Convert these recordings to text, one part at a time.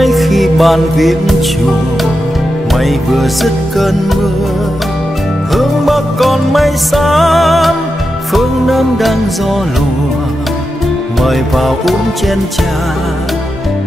Khi bàn viễn chùa. Mây vừa dứt cơn mưa, hướng bắc còn mây xám, phương nam đang gió lùa. Mời vào uống chén trà,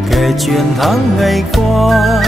kể chuyện tháng ngày qua.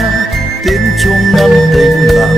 Tiếng chuông ngân tĩnh lặng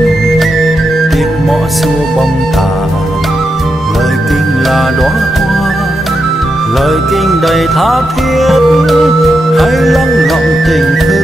tiếng mõ xua bóng tà. Lời kinh là đóa hoa, lời kinh đầy tha thiết, hãy lắng lòng tình thương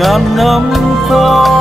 ngàn năm qua.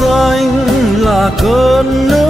Danh là cơn nước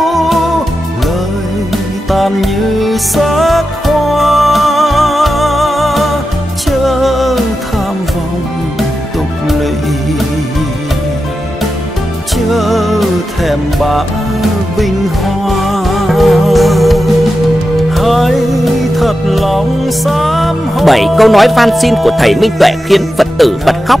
7 câu nói van xin của thầy Minh Tuệ khiến Phật tử bật khóc.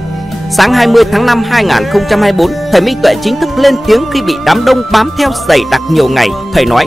Sáng 20 tháng 5 2024, thầy Minh Tuệ chính thức lên tiếng khi bị đám đông bám theo dày đặc nhiều ngày. Thầy nói: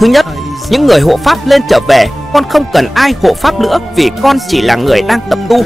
"Thứ nhất, những người hộ pháp lên trở về, con không cần ai hộ pháp nữa vì con chỉ là người đang tập tu.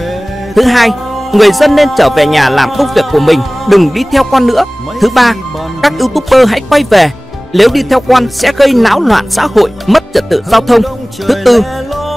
Thứ hai, người dân nên trở về nhà làm công việc của mình, đừng đi theo con nữa. Thứ ba, các youtuber hãy quay về nếu đi theo quan sẽ gây náo loạn xã hội, mất trật tự giao thông. Thứ tư,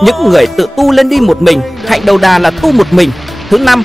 những người tự tu lên đi một mình, hãy đầu đà là tu một mình. Thứ năm,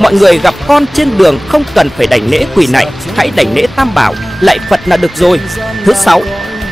mọi người gặp con trên đường không cần phải đảnh lễ quỳ nạy, hãy đảnh lễ tam bảo, lạy Phật là được rồi. Thứ sáu,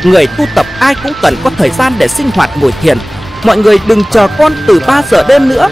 người tu tập ai cũng cần có thời gian để sinh hoạt ngồi thiền. Mọi người đừng chờ con từ 3 giờ đêm nữa.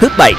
Thứ bảy,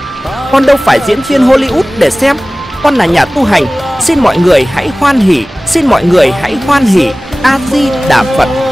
con đâu phải diễn viên Hollywood để xem, con là nhà tu hành. Xin mọi người hãy hoan hỉ, xin mọi người hãy hoan hỉ. A Di Đà Phật.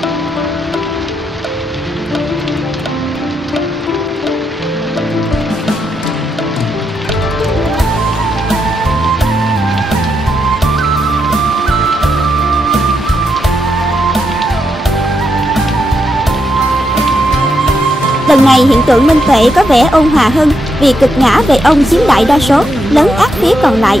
Lần này hiện tượng Minh Tuệ có vẻ ôn hòa hơn vì cực ngã về ông chiếm đại đa số, lớn ác phía còn lại.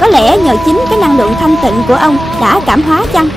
Có lẽ nhờ chính cái năng lượng thanh tịnh của ông đã cảm hóa chăng?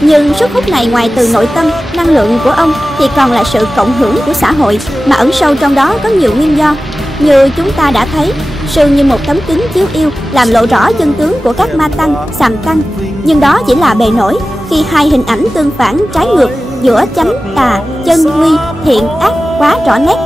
Nhưng sức hút này ngoài từ nội tâm, năng lượng của ông thì còn là sự cộng hưởng của xã hội mà ẩn sâu trong đó có nhiều nguyên do. Như chúng ta đã thấy, sư như một tấm kính chiếu yêu làm lộ rõ chân tướng của các ma tăng, sàm tăng. Nhưng đó chỉ là bề nổi khi hai hình ảnh tương phản trái ngược giữa chánh, tà, chân, nguy, thiện, ác quá rõ nét.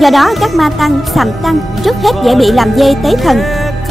Do đó các ma tăng, sàm tăng trước hết dễ bị làm dê tế thần.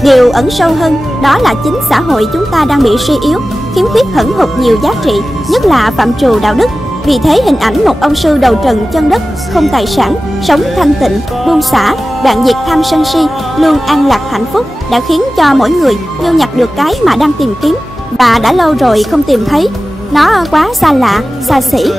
Điều ẩn sâu hơn đó là chính xã hội chúng ta đang bị suy yếu, khiếm khuyết hẩn hụt nhiều giá trị, nhất là phạm trù đạo đức. Vì thế hình ảnh một ông sư đầu trần chân đất, không tài sản, sống thanh tịnh, buông xả, đoạn diệt tham sân si, luôn an lạc hạnh phúc đã khiến cho mỗi người như nhặt được cái mà đang tìm kiếm và đã lâu rồi không tìm thấy. Nó quá xa lạ, xa xỉ.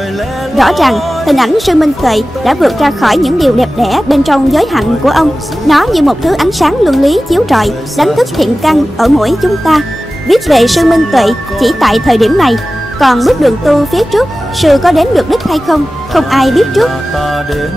Rõ ràng hình ảnh sư Minh Tuệ đã vượt ra khỏi những điều đẹp đẽ bên trong giới hạnh của ông. Nó như một thứ ánh sáng luân lý chiếu rọi, đánh thức thiện căn ở mỗi chúng ta. Viết về sư Minh Tuệ chỉ tại thời điểm này, còn bước đường tu phía trước, sư có đến được đích hay không, không ai biết trước. ta đến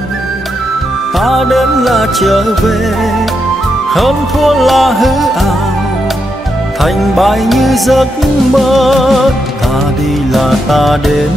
ta đến là trở về hơn thua là hư ảo thành bại như giấc mơ ta đi là ta đến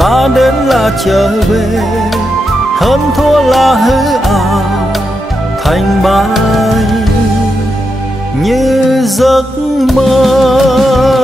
ta đến là trở về. Hơn thua là hư ảo thành bại như giấc mơ.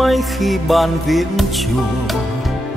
Mấy khi bàn viễn chùa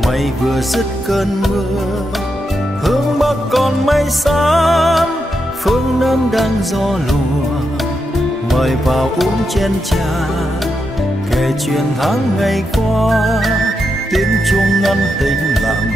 mây vừa dứt cơn mưa. Hướng bắc còn mây xám, phương nam đang gió lùa. Mời vào uống chén trà, kể chuyện tháng ngày qua. Tiếng chuông ngân tĩnh lặng,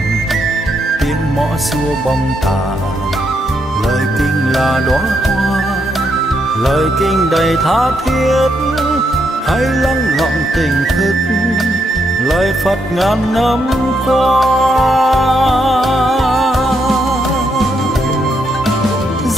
tiếng mõ xua bóng tà. Lời kinh là đóa hoa, lời kinh đầy tha thiết hay lắng lọng tình thức, lời phật ngàn năm qua.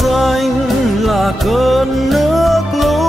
Danh là cơn nước lũ,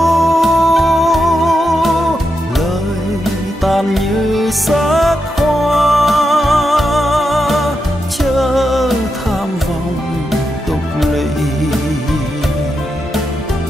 lời tàn như xác hoa. Chớ tham vọng tục lệ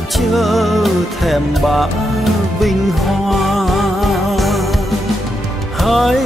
chớ thèm bã vinh hoa hãy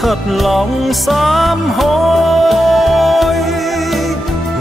thật lòng sám hối.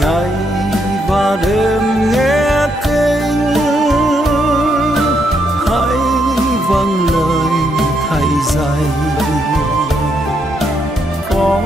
Ngày và đêm nghe kinh, hãy vâng lời thầy dạy. Có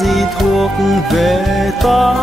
gì thuộc về ta?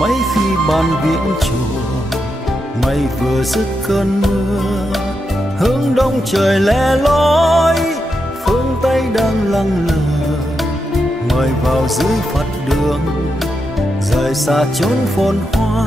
Mấy khi ban viễn chùa mây vừa dứt cơn mưa đông trời lẻ loi, phương tây đang lăng lờ, mời vào dưới phật đường, rời xa chốn phồn hoa.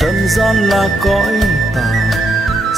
Trần gian là cõi tà,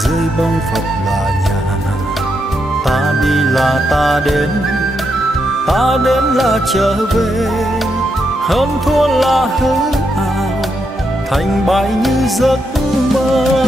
dưới bông phật là nhà. Ta đi là ta đến ta đến là trở về. Hơn thua là hứa ảo, thành bại như giấc mơ.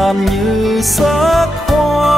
Tàn như xác hoa,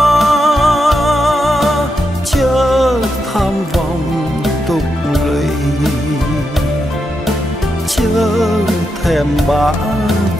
chớ tham vọng tục lụy. Chớ thèm bã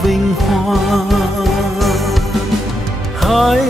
vinh hoa. Hãy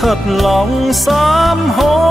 thật lòng sám hối.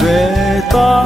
Về ta.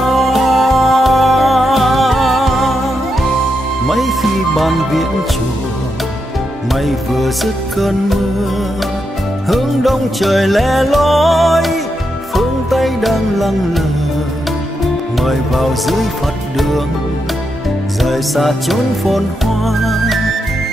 Mấy khi ban viễn chùa mây vừa dứt cơn mưa, hướng đông trời lẻ loi, phương tây đang lăng lờ. Mời vào dưới phật đường, rời xa chốn phồn hoa.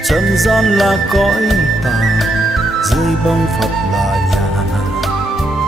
Trần gian là cõi tà, dưới bông phật là nhà.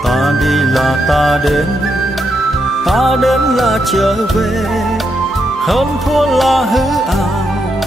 Ta đi là ta đến ta đến là trở về. Hơn thua là hư ảo,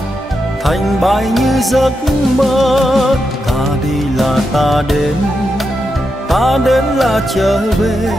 thành bại như giấc mơ. Ta đi là ta đến ta đến là trở về.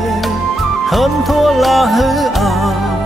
Hơn thua là hư ảo,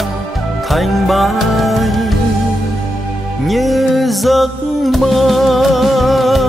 thành bại như giấc mơ.